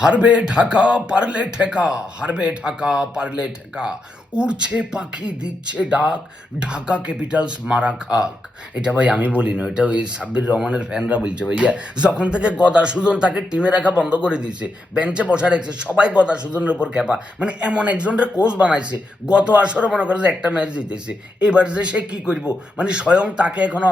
হারবে ঢাকা, পারলে ঠেকা, হারবে ঢাকা, পারলে ঠেকা। উড়ছে পাখি, দিচ্ছে ডাক, ঢাকা ক্যাপিটালস মারা খাক। এটা ভাই আমি বলি না, এটা ওই সাব্বির রহমানের ফ্যানরা বলছে ভাইয়া। যখন থেকে গদা তাকে টিমে রাখা বন্ধ করে দিয়েছে, বেঞ্চে বসা রেখেছে, সবাই গদা সুজনের উপর খেপা। মানে এমন একজনের কোচ বানাইছে, গত আসরে মনে করে যে একটা ম্যাচ জিতেছে। এবার যে সে কি করব? মানে স্বয়ং তাকে এখনও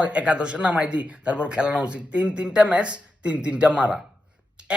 একাদশে নামাই দিই, তারপর খেলানো উচিত। তিন, তিনটা ম্যাচ, তিন, তিনটা মারা।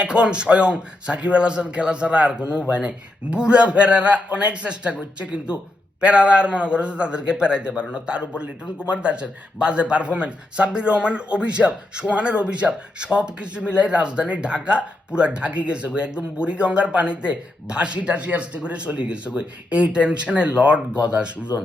এখন স্বয়ং সাকিব আল হাসান, খেলা ছাড়া আর কোনো উপায় নেই। বুড়া ফেরারা অনেক চেষ্টা করছে, কিন্তু পেরারা আর মনে করেছে তাদেরকে পেরাইতে পারে না। তার উপর লিটন কুমার দাসের বাজে পারফরমেন্স সাব্বির রহমানের অভিশাপ, সোহানের অভিশাপ, সব কিছু মিলাই রাজধানী ঢাকা পুরা ঢাকি গেছে গো। একদম বুড়িগঙ্গার পানিতে ভাসি টাসি আসতে করে চলে গেছে গো। এই টেনশনে লর্ড গদা সুজন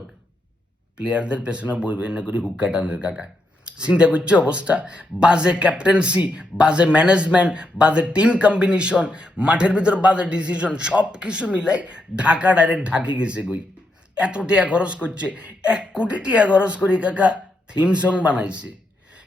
প্লেয়ারদের পেছনে বই বেনে করি হুক্কা টানের কাকা চিন্তা করছে অবস্থা। বাজে ক্যাপ্টেন্সি বাজে ম্যানেজমেন্ট বাজে টিম কম্বিনেশন মাঠের ভিতর বাজে ডিসিশন সব কিছু মিলাই ঢাকা ডাইরেক্ট ঢাকি গেছে গই। এত টিয়া খরচ করছে, এক কোটি টিয়া খরচ করি কাকা থিম সং বানাইছে।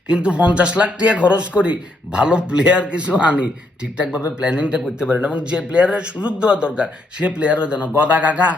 কিন্তু পঞ্চাশ লাখ টাকা খরচ করি, ভালো প্লেয়ার কিছু আনি, ঠিকঠাকভাবে প্ল্যানিংটা করতে পারেন এবং যে প্লেয়ারের সুযোগ দেওয়া দরকার, সে প্লেয়ারও যেন গদা কাকা।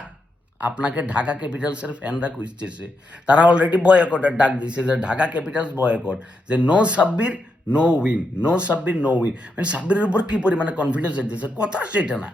আপনাকে ঢাকা ক্যাপিটালসের ফ্যানরা খুঁজতেছে। তারা অলরেডি বয়কটের ডাক দিয়েছে যে ঢাকা ক্যাপিটালস বয়কট যে no Sabbir no win no Sabbir no win মানে সাব্বিরের উপর কি পরিমাণে কনফিডেন্স দিতেছে? কথা সেটা না।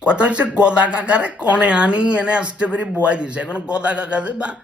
কথা হচ্ছে গদা কাকারে কনে আনি এনে আসতে পেরে বয় দিয়েছে এখন গদা কাকাতে বা,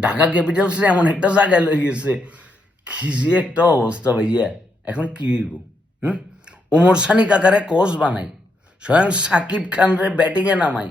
ঢাকা ক্যাপিটালস এমন একটা জায়গায় লয়ে গেছে। খিজি একটা অবস্থা ভাইয়া। এখন কি হুম? ওমর সানি কাকারে কোচ বানাই। স্বয়ং সাকিব খান রে ব্যাটিং এ নামাই।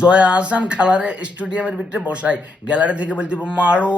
জয়া আহসান খালারে স্টেডিয়ামের ভিতরে বসাই। গ্যালারি থেকে বলতে মারো,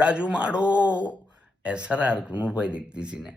রাজু, মারো। এছাড়া আর কোনো উপায় দেখতেছি না।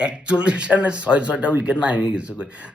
একচল্লিশ রানের ছয়, ছয়টা উইকেট নামিয়ে গেছে।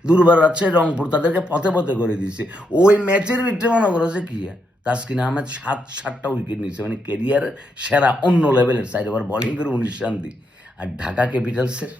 দুর্বার আছে রংপুর, তাদেরকে পথে পথে করে দিয়েছে ওই ম্যাচের ভিতরে মনে করো কি তাসকিন আহমেদ সাত, সাতটা উইকেট নিয়েছে মানে কেরিয়ারের সেরা অন্য লেভেলের সাইড ওভার বোলিং করে উনিশ রান দিই। আর ঢাকা ক্যাপিটালসের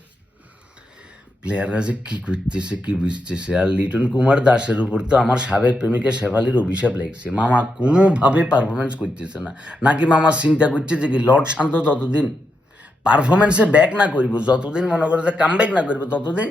প্লেয়াররা যে কি করতেছে, কি বুঝতেছে? আর লিটন কুমার দাসের উপর তো আমার সাবেক প্রেমিকা শেফালির অভিশাপ লাগছে। মামা কোনোভাবে পারফরমেন্স করতেছে না। নাকি মামা চিন্তা করছে যে কি লর্ড শান্ত ততদিন পারফরমেন্সে ব্যাক না করিব, যতদিন মনে করে যে কামব্যাক না করিব, ততদিন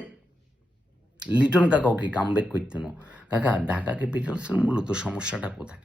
লিটন কাকাও কি কামব্যাক করতে না। কাকা, ঢাকা ক্যাপিটালসের মূলত সমস্যাটা কোথায়?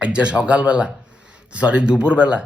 আজ যা সকালবেলা সরি দুপুরবেলা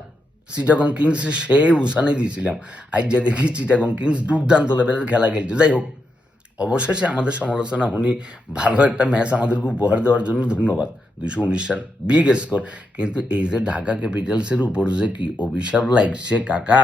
চিটাগং কিংসে সে উসানি দিয়েছিলাম। আজ যা দেখি চিটাগং কিংস দুর্দান্ত লেভেলের খেলা খেলছে। যাই হোক, অবশেষে আমাদের সমালোচনা উনি ভালো একটা ম্যাচ আমাদেরকে উপহার দেওয়ার জন্য ধন্যবাদ। দুশো উনিশ সাল বিগ স্কোর কিন্তু এই যে ঢাকা ক্যাপিটালসের উপর যে কি অভিশাপ লাগছে, কাকা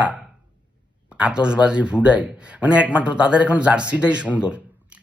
আতসবাজি ফুডাই মানে একমাত্র তাদের এখন জার্সিটাই সুন্দর।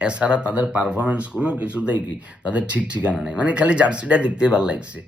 এছাড়া তাদের পারফরমেন্স কোনো কিছুতেই কি তাদের ঠিক ঠিকানা নেই। মানে খালি জার্সিটা দেখতে ভালো লাগছে।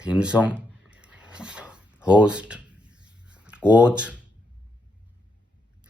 থিম সং হোস্ট কোচ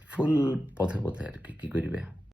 ফুল পথে পথে আর কি কি করবে?